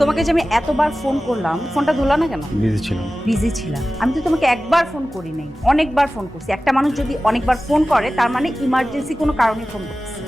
তোমাকে যে আমি এতবার ফোন করলাম ফোনটা ধরলা না কেন? বিজি ছিলাম। বিজি ছিলাম আমি তো তোমাকে একবার ফোন করি নাই অনেকবার ফোন করছি। একটা মানুষ যদি অনেকবার ফোন করে তার মানে ইমার্জেন্সি কোনো কারণে ফোন করছে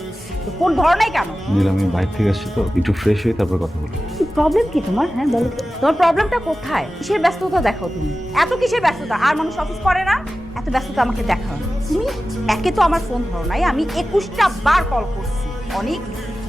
তো ফোন ধরো নাই কেন? নীল আমি বাইরে থেকে আসছি তো একটু ফ্রেশ হয়ে তারপর কথা বলব। প্রবলেম কি তোমার? হ্যাঁ বলো তো। তোমার প্রবলেমটা কোথায়? কিসের ব্যস্ততা দেখো তুমি? এত কিসের ব্যস্ততা? আর মানুষ অফিস করে না? এত ব্যস্ততা আমাকে দেখাও না। তুমি একে তো আমার ফোন ধরো নাই আমি একুশটা বার কল করছি অনেক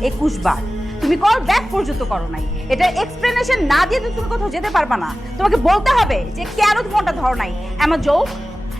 একুশ বার। তুমি কল ব্যাক পর্যন্ত করো নাই। এটা এক্সপ্লেনেশন না দিয়ে তো তুমি কোথাও যেতে পারবা না। তোমাকে বলতে হবে যে কেন ফোনটা ধরো নাই। আমার joke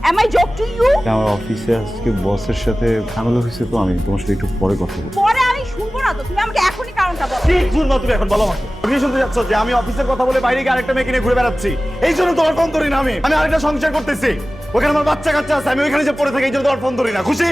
am I joke to you আমার অফিসে আজকে বসের সাথে ঝামেলা হয়েছে তো আমি তোমার সাথে একটু পরে কথা বলব। পরে আমি শুনব না তো তুমি আমাকে এখনই কারণটা বলো। কি শুনব তুমি এখন বলো আমাকে। তুমি শুনতে যাচ্ছ যে আমি অফিসের কথা বলে বাইরে গিয়ে আরেকটা মেয়েকে নিয়ে ঘুরে বেড়াচ্ছি। এই জন্য তোমার ফোন ধরি না আমি। আমি আরেকটা সংসার করতেছি। ওখানে আমার বাচ্চা কাচ্চা আছে আমি ওইখানে যে পড়ে থাকি এই জন্য তোমার ফোন ধরি না। খুশি?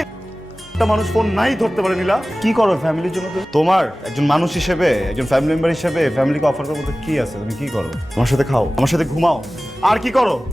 একটা মানুষ ফোন নাই ধরতে পারে নিলা। কি করো ফ্যামিলির জন্য তুমি? তোমার একজন মানুষ হিসেবে একজন ফ্যামিলি মেম্বার হিসেবে ফ্যামিলিকে অফার করার মতো কি আছে? তুমি কি করো? আমার সাথে খাও। আমার সাথে ঘুমাও। আর কি করো?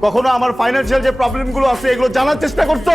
কখনো আমার ফাইন্যান্সিয়াল যে প্রবলেমগুলো আছে এগুলো জানার চেষ্টা করছ?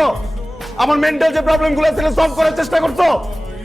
আমার মেন্টাল যে প্রবলেমগুলো আছে সলভ করার চেষ্টা করছ?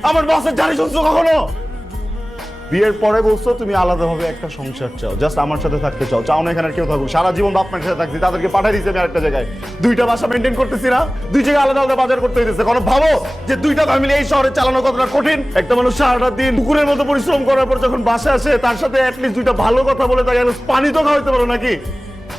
আমার বসের জানি শুনছো কখনো? বিয়ের পরে বলছো, তুমি আলাদাভাবে একটা সংসার চাও। জাস্ট আমার সাথে থাকতে চাও। চাও না এখানে কেউ থাকুক। সারা জীবন বাপ সাথে থাকছি, তাদেরকে পাঠিয়ে দিয়েছি আমি আরেকটা জায়গায়। দুইটা বাসা মেনটেন করতেছি না, দুই জায়গায় আলাদা আলাদা বাজার করতে হইতেছে। কারণ ভাবো যে দুইটা ফ্যামিলি এই শহরে চালানো কতটা কঠিন? একটা মানুষ সারাটা দিন পুকুরের মতো পরিশ্রম করার পর যখন বাসা আসে, তার সাথে অ্যাটলিস্ট দুইটা ভালো কথা বলে তাকে পানি তো খাওয়াইতে পারো নাকি?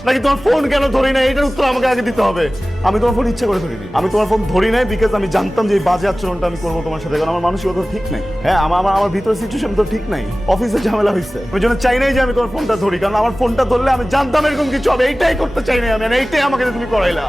নাকি তোমার ফোন কেন ধরি না এটার উত্তর আমাকে আগে দিতে হবে। আমি তোমার ফোন ইচ্ছে করে ধরিনি। আমি তোমার ফোন ধরি নাই বিকজ আমি জানতাম যে এই বাজে আচরণটা আমি করব তোমার সাথে, কারণ আমার মানসিকতা ঠিক নাই। হ্যাঁ আমার আমার আমার ভিতরে সিচুয়েশন তো ঠিক নাই। অফিসে ঝামেলা হয়েছে ওই জন্য চাই নাই যে আমি তোমার ফোনটা ধরি, কারণ আমার ফোনটা ধরলে আমি জানতাম এরকম কিছু হবে। এইটাই করতে চাই নাই আমি আর এইটাই আমাকে তুমি করাইলা।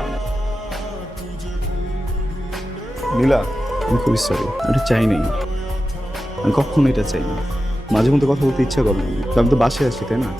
নীলা, আমি খুবই সরি এটা চাই নাই। আমি কখনো এটা চাই না। মাঝে মধ্যে কথা বলতে ইচ্ছা করে আমি তো বাসে আছি, তাই না?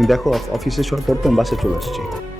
দেখো অফ- অফিসে শোয়ার পর বাসে চলে আসছি।